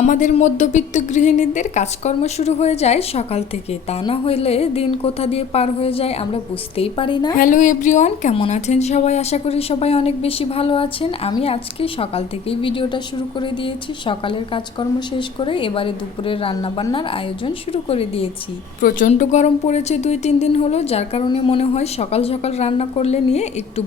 আমাদের মধ্যবিত্ত গৃহিণীদের কাজকর্ম শুরু হয়ে যায় সকাল থেকে। তা না হইলে দিন কোথা দিয়ে পার হয়ে যায় আমরা বুঝতেই পারি না। হ্যালো এভরিওয়ান কেমন আছেন সবাই? আশা করি সবাই অনেক বেশি ভালো আছেন। আমি আজকে সকাল থেকেই ভিডিওটা শুরু করে দিয়েছি। সকালের কাজকর্ম শেষ করে এবারে দুপুরের রান্না বান্নার আয়োজন শুরু করে দিয়েছি। প্রচণ্ড গরম পড়েছে দুই তিন দিন হলো, যার কারণে মনে হয় সকাল সকাল রান্না করলে নিয়ে একটু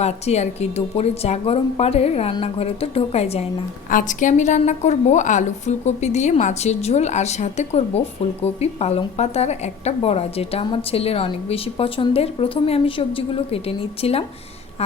বাঁচি আর কি। দুপুরে যা গরম পারে রান্নাঘরে তো ঢোকাই যায় না। আজকে আমি রান্না করব আলু ফুলকপি দিয়ে মাছের ঝোল আর সাথে করব ফুলকপি পালং পাতার একটা বড়া, যেটা আমার ছেলের অনেক বেশি পছন্দের। প্রথমে আমি সবজিগুলো কেটে নিচ্ছিলাম।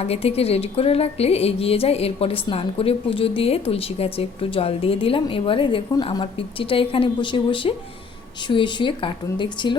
আগে থেকে রেডি করে রাখলে এগিয়ে যায় এরপরে স্নান করে পুজো দিয়ে তুলসী গাছে একটু জল দিয়ে দিলাম। এবারে দেখুন আমার পিচ্চিটা এখানে বসে বসে শুয়ে শুয়ে কার্টুন দেখছিল।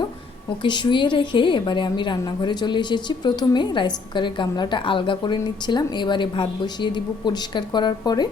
ওকে শুয়ে রেখে এবারে আমি রান্নাঘরে চলে এসেছি। প্রথমে রাইস কুকারের গামলাটা আলগা করে নিচ্ছিলাম। এবারে ভাত বসিয়ে দিব পরিষ্কার করার পরে।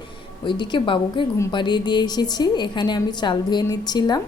ওইদিকে বাবুকে ঘুম পাড়িয়ে দিয়ে এসেছি। এখানে আমি চাল ধুয়ে নিচ্ছিলাম।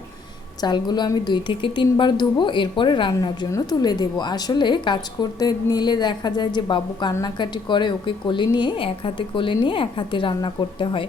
চালগুলো আমি দুই থেকে তিনবার ধুবো, এরপরে রান্নার জন্য তুলে দেব। আসলে কাজ করতে নিলে দেখা যায় যে বাবু কান্নাকাটি করে, ওকে কোলে নিয়ে, এক হাতে কোলে নিয়ে, এক হাতে রান্না করতে হয়।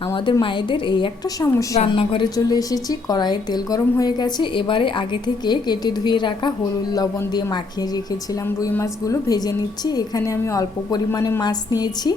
আমাদের মায়েদের এই একটা সমস্যা। রান্নাঘরে চলে এসেছি, কড়াইয়ে তেল গরম হয়ে গেছে। এবারে আগে থেকে কেটে ধুয়ে রাখা হলুদ লবণ দিয়ে মাখিয়ে রেখেছিলাম রুই মাছগুলো, ভেজে নিচ্ছি। এখানে আমি অল্প পরিমাণে মাছ নিয়েছি।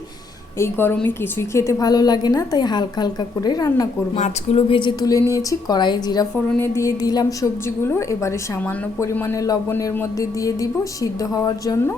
এই গরমে কিছুই খেতে ভালো লাগে না, তাই হালকা হালকা করে রান্না করব। মাছগুলো ভেজে তুলে নিয়েছি, কড়াইয়ে জিরা ফোড়নে দিয়ে দিলাম সবজিগুলো, এবারে সামান্য পরিমাণে লবণের মধ্যে দিয়ে দিব সিদ্ধ হওয়ার জন্য।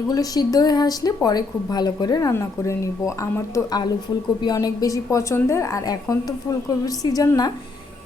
এগুলো সিদ্ধ হয়ে আসলে পরে খুব ভালো করে রান্না করে নিব। আমার তো আলু ফুলকপি অনেক বেশি পছন্দের, আর এখন তো ফুলকপির সিজন না,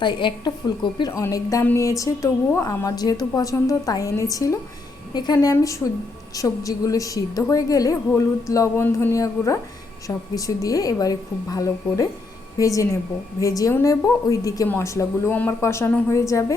তাই একটা ফুলকপির অনেক দাম নিয়েছে, তবুও আমার যেহেতু পছন্দ তাই এনেছিল। এখানে আমি সবজিগুলো সিদ্ধ হয়ে গেলে হলুদ, লবণ, ধনিয়া গুঁড়া সব কিছু দিয়ে এবারে খুব ভালো করে ভেজে নেব। ভেজেও নেব, ওইদিকে মশলাগুলোও আমার কষানো হয়ে যাবে।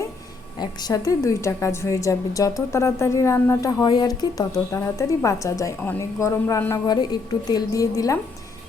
একসাথে দুইটা কাজ হয়ে যাবে। যত তাড়াতাড়ি রান্নাটা হয় আর কি, তত তাড়াতাড়ি বাঁচা যায়। অনেক গরম রান্নাঘরে একটু তেল দিয়ে দিলাম।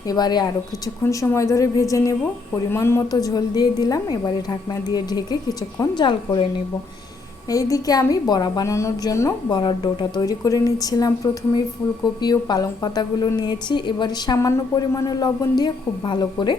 এবারে আরও কিছুক্ষণ সময় ধরে ভেজে নেব। পরিমাণ মতো ঝোল দিয়ে দিলাম। এবারে ঢাকনা দিয়ে ঢেকে কিছুক্ষণ জাল করে নেব। এইদিকে আমি বড়া বানানোর জন্য বড়ার ডোটা তৈরি করে নিচ্ছিলাম। প্রথমেই ফুলকপি ও পালং পাতাগুলো নিয়েছি। এবারে সামান্য পরিমাণে লবণ দিয়ে খুব ভালো করে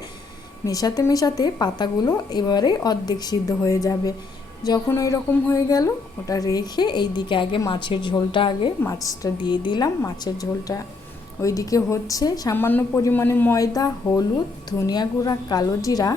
মেশাতে মেশাতে পাতাগুলো এবারে অর্ধেক সিদ্ধ হয়ে যাবে। যখন ওই রকম হয়ে গেল, ওটা রেখে এই দিকে আগে মাছের ঝোলটা আগে মাছটা দিয়ে দিলাম। মাছের ঝোলটা ওইদিকে হচ্ছে। সামান্য পরিমাণে ময়দা, হলুদ, ধনিয়া গুঁড়া, কালো জিরা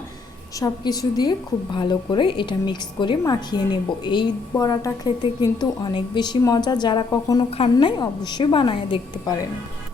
সব কিছু দিয়ে খুব ভালো করে এটা মিক্স করে মাখিয়ে নেব। এই বড়াটা খেতে কিন্তু অনেক বেশি মজা, যারা কখনো খান নাই অবশ্যই বানায় দেখতে পারেন।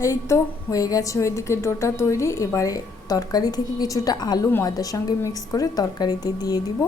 এই তো হয়ে গেছে ওইদিকে ডোটা তৈরি, এবারে তরকারি থেকে কিছুটা আলু ময়দার সঙ্গে মিক্স করে তরকারিতে দিয়ে দিব।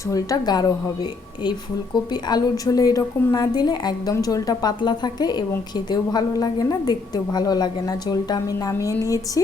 ঝোলটা গাঢ় হবে। এই ফুলকপি আলুর ঝোলে এরকম না দিলে একদম ঝোলটা পাতলা থাকে এবং খেতেও ভালো লাগে না, দেখতেও ভালো লাগে না। ঝোলটা আমি নামিয়ে নিয়েছি।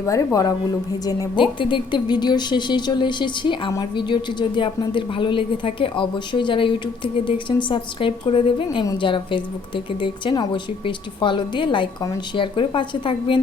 এবারে বড়াগুলো ভেজে নেব। দেখতে দেখতে ভিডিওর শেষেই চলে এসেছি। আমার ভিডিওটি যদি আপনাদের ভালো লেগে থাকে, অবশ্যই যারা ইউটিউব থেকে দেখছেন সাবস্ক্রাইব করে দেবেন এবং যারা ফেসবুক থেকে দেখছেন, অবশ্যই পেজটি ফলো দিয়ে লাইক কমেন্ট শেয়ার করে পাশে থাকবেন।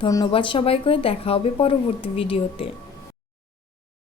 ধন্যবাদ সবাইকে। দেখা হবে পরবর্তী ভিডিওতে।